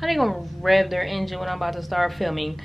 How they gonna rev their engine when I'm about to start filming?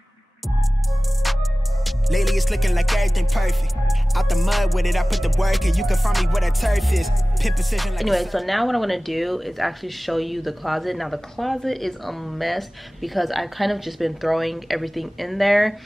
Lately it's looking like everything perfect. Out the mud with it, I put the work and you can find me where the turf is. Pin precision like Anyway, so now what I'm gonna do is actually show you the closet. Now the closet is a mess because I've kind of just been throwing everything in there.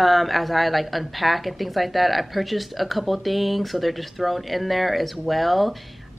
Um, as I like unpack and things like that. I purchased a couple things so they're just thrown in there as well.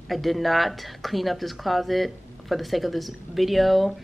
I did not clean up this closet for the sake of this video.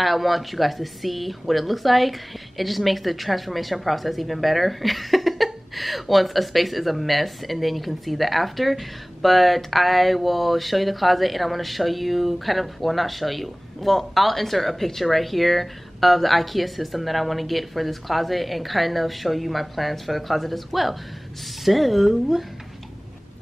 I want you guys to see what it looks like. It just makes the transformation process even better. once a space is a mess and then you can see the after but i will show you the closet and i want to show you kind of well not show you well i'll insert a picture right here of the ikea system that i want to get for this closet and kind of show you my plans for the closet as well so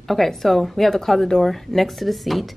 okay so we have the closet door next to the seat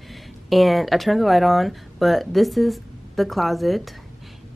and i turned the light on but this is the closet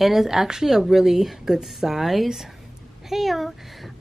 and it's actually a really good size. Hey y'all.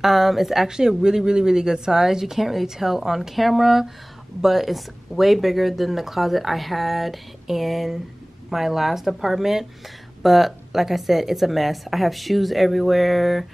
Um, it's actually a really really really good size. You can't really tell on camera but it's way bigger than the closet I had in my last apartment. But like I said it's a mess. I have shoes everywhere.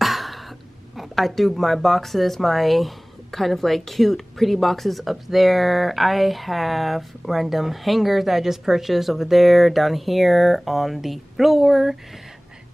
I threw my boxes my kind of like cute pretty boxes up there. I have random hangers that I just purchased over there down here on the floor.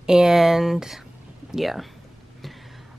And yeah.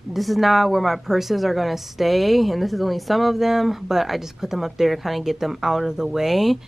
This is not where my purses are going to stay and this is only some of them but I just put them up there to kind of get them out of the way.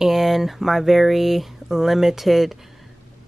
And my very limited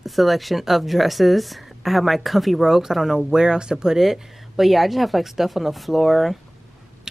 selection of dresses. I have my comfy robes. I don't know where else to put it. But yeah I just have like stuff on the floor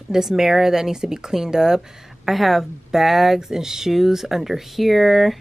this mirror that needs to be cleaned up. I have bags and shoes under here.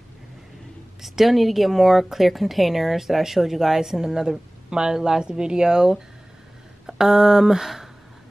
Still need to get more clear containers that I showed you guys in another my last video. Um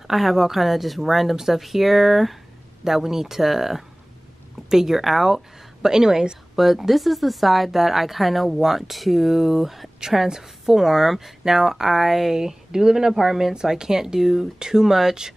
I have all kind of just random stuff here that we need to figure out. But anyways but this is the side that I kind of want to transform. Now I do live in an apartment so I can't do too much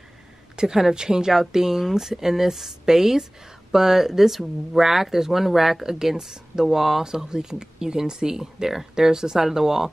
to kind of change out things in this space but this rack there's one rack against the wall so hopefully you can, you can see there. There's the side of the wall.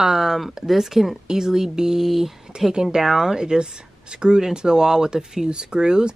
Um, this can easily be taken down. It just screwed into the wall with a few screws.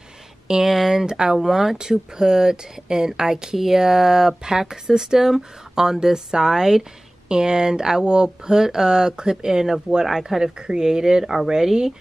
And I want to put an IKEA PAX system on this side and I will put a clip in of what I kind of created already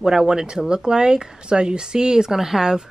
what I want it to look like. So as you see it's gonna have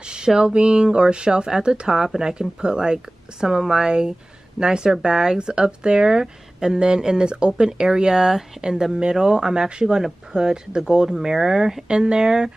shelving or shelf at the top and I can put like some of my nicer bags up there. And then in this open area in the middle I'm actually going to put the gold mirror in there.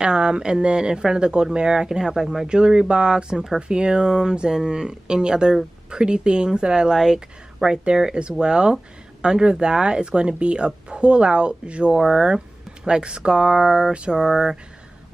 Um, and then in front of the gold mirror I can have like my jewelry box and perfumes and any other pretty things that I like right there as well. Under that is going to be a pull out drawer like scarves or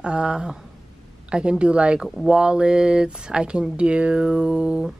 uh, I can do like wallets I can do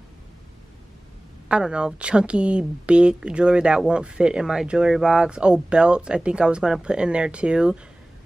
I don't know, chunky, big jewelry that won't fit in my jewelry box. Oh, belts, I think I was going to put in there too.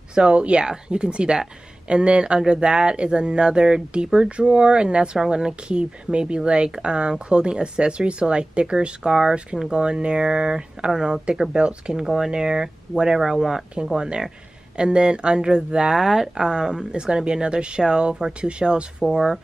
So, yeah, you can see that. And then under that is another deeper drawer, and that's where I'm going to keep maybe like um, clothing accessories. So, like thicker scarves can go in there. I don't know, thicker belts can go in there. Whatever I want can go in there. And then under that um, is going to be another shelf or two shelves for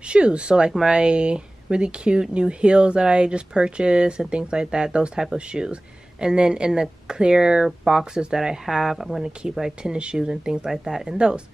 shoes. So, like my really cute new heels that I just purchased and things like that, those type of shoes. And then in the clear boxes that I have, I'm going to keep like tennis shoes and things like that in those.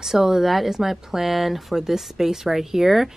So that is my plan for this space right here.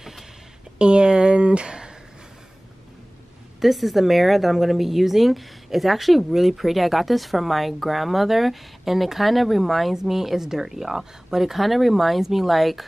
And this is the mirror that I'm going to be using. It's actually really pretty. I got this from my grandmother and it kind of reminds me, it's dirty y'all, but it kind of reminds me like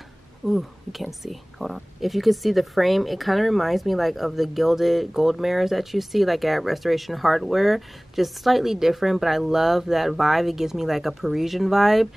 Ooh, you can't see. Hold on. If you can see the frame, it kind of reminds me like of the gilded gold mirrors that you see like at Restoration Hardware. Just slightly different, but I love that vibe. It gives me like a Parisian vibe.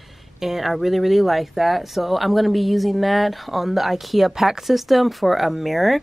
And I really, really like that. So I'm going to be using that on the IKEA PAX system for a mirror.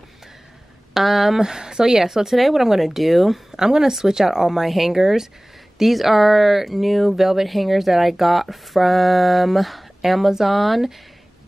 Um, so yeah, so today what I'm going to do, I'm going to switch out all my hangers. These are new velvet hangers that I got from Amazon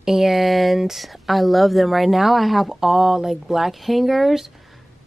and I love them right now I have all like black hangers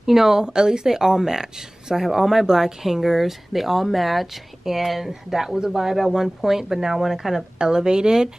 you know, at least they all match. So I have all my black hangers. They all match. And that was a vibe at one point. But now I want to kind of elevate it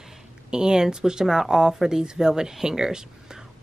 and switch them out all for these velvet hangers.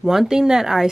One thing that I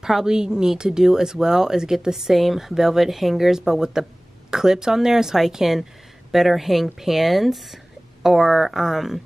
probably need to do as well is get the same velvet hangers but with the clips on there so I can better hang pants or um,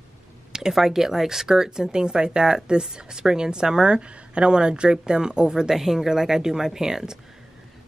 if I get like skirts and things like that this spring and summer I don't want to drape them over the hanger like I do my pants.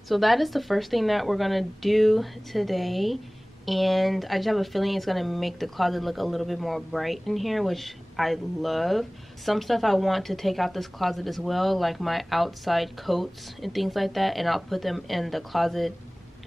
So that is the first thing that we're going to do today. And I just have a feeling it's going to make the closet look a little bit more bright in here, which I love. Some stuff I want to take out this closet as well, like my outside coats and things like that. And I'll put them in the closet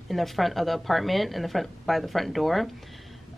in the front of the apartment, in the front by the front door.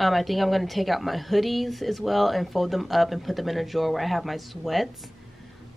Um, I think I'm going to take out my hoodies as well and fold them up and put them in a drawer where I have my sweats.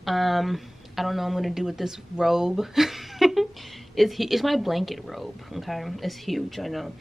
Um, I don't know I'm gonna do with this robe. it's it's my blanket robe, okay? It's huge, I know.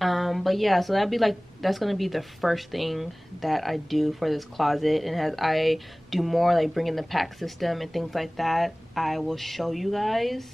Um, but yeah, so that'd be like that's gonna be the first thing that I do for this closet. And as I do more, like bring in the PAX system and things like that, I will show you guys.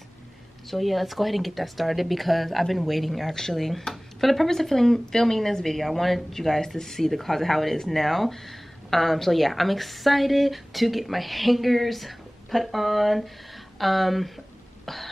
So yeah, let's go ahead and get that started because I've been waiting actually. For the purpose of film, filming this video, I wanted you guys to see the closet how it is now. Um, so yeah, I'm excited to get my hangers put on. Um,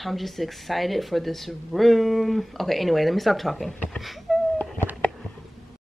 I'm just excited for this room. Okay, anyway, let me stop talking.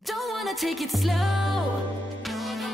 Don't wanna take it slow.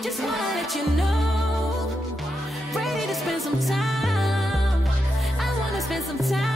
Just wanna let you know. Ready to spend some time. I wanna spend some time.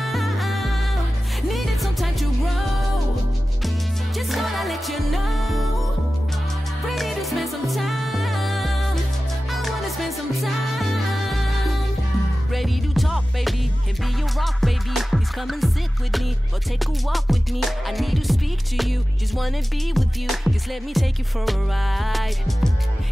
Come and sit with me, or take a walk with me. I need to speak to you, just wanna be with you. Just let me take you for a ride.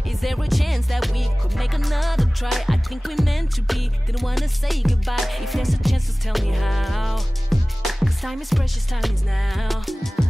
Is there a chance that we could make another try? I think we're meant to be, didn't wanna say goodbye. If there's a chance, just tell me how. Cause time is precious, time is now.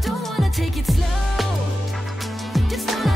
Don't wanna take it slow, just wanna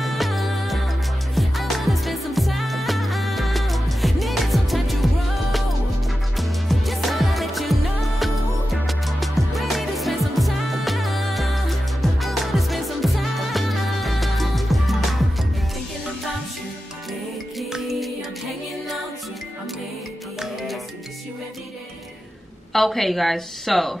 Okay, you guys, so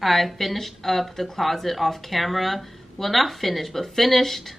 I finished up the closet off camera. Well, not finished, but finished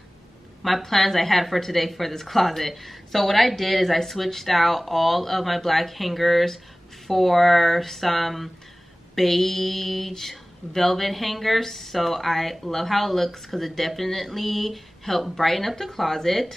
my plans I had for today for this closet. So what I did is I switched out all of my black hangers for some beige velvet hangers. So I love how it looks because it definitely helped brighten up the closet.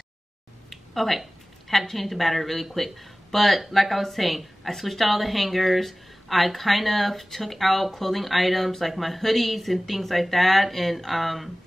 Okay, had to change the battery really quick. But like I was saying, I switched out all the hangers. I kind of took out clothing items like my hoodies and things like that and um,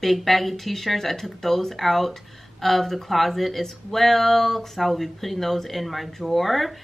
big baggy t-shirts. I took those out of the closet as well because I will be putting those in my drawer.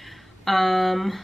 Um,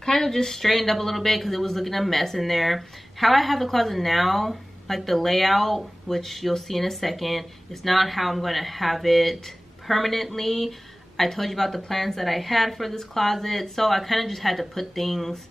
kind of just straightened up a little bit because it was looking a mess in there. How I have the closet now, like the layout, which you'll see in a second, is not how I'm going to have it permanently. I told you about the plans that I had for this closet. So I kind of just had to put things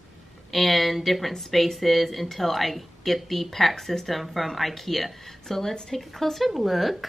in different spaces until I get the PAX system from Ikea. So let's take a closer look.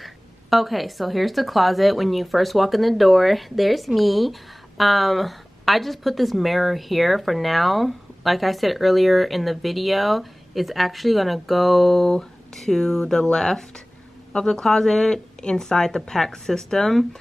Okay, so here's the closet. When you first walk in the door, there's me. Um, I just put this mirror here for now. Like I said earlier in the video, it's actually gonna go to the left of the closet inside the PAX system.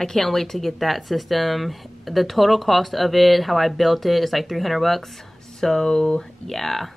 I can't wait to get that system. The total cost of it, how I built it, is like 300 bucks. So yeah,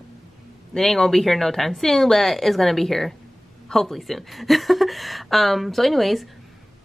it ain't gonna be here no time soon, but it's gonna be here hopefully soon. um, so anyways,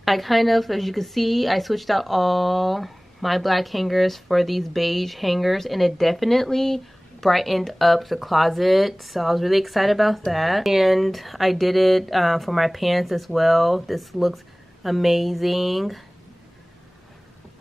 I kind of, as you can see, I switched out all my black hangers for these beige hangers and it definitely brightened up the closet so I was really excited about that and I did it uh, for my pants as well this looks amazing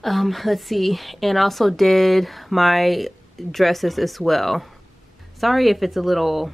um, let's see and also did my dresses as well. Sorry if it's a little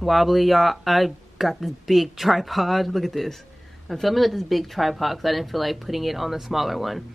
wobbly y'all. I got this big tripod. Look at this. I'm filming with this big tripod because I didn't feel like putting it on the smaller one.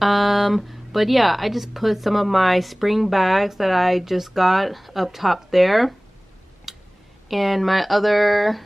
Um but yeah I just put some of my spring bags that I just got up top there. And my other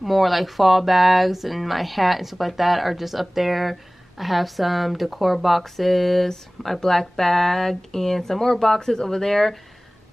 more like fall bags and my hat and stuff like that are just up there I have some decor boxes my black bag and some more boxes over there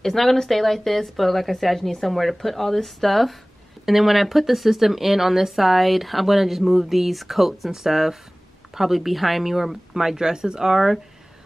it's not gonna stay like this but like I said I just need somewhere to put all this stuff and then when I put the system in on this side I'm gonna just move these coats and stuff probably behind me where my dresses are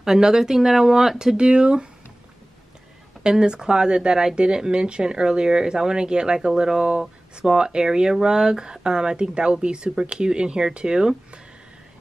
Another thing that I want to do in this closet that I didn't mention earlier is I want to get like a little small area rug. Um, I think that would be super cute in here too.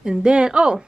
And then, oh,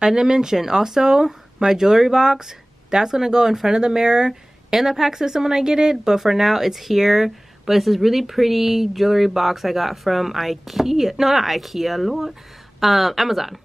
I didn't mention also my jewelry box. That's going to go in front of the mirror and the PAX system when I get it. But for now, it's here. But it's this really pretty jewelry box I got from Ikea. No, not Ikea, Lord. Um, Amazon.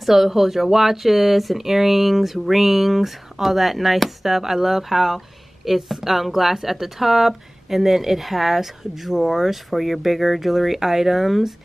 So it holds your watches and earrings, rings, all that nice stuff. I love how it's um, glass at the top and then it has drawers for your bigger jewelry items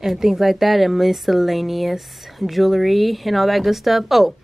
and things like that and miscellaneous jewelry and all that good stuff. Oh,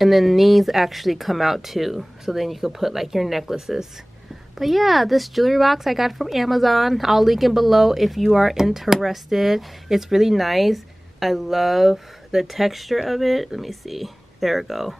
and then these actually come out too. So then you could put like your necklaces. But yeah, this jewelry box I got from Amazon. I'll link it below if you are interested. It's really nice. I love the texture of it. Let me see. There we go.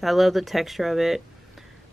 So I love the texture of it.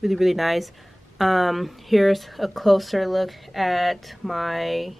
Really, really nice. Um, here's a closer look at my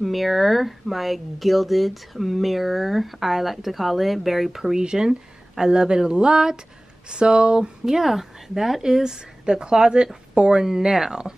mirror, my gilded mirror, I like to call it. Very Parisian. I love it a lot. So, yeah, that is the closet for now.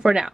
For now.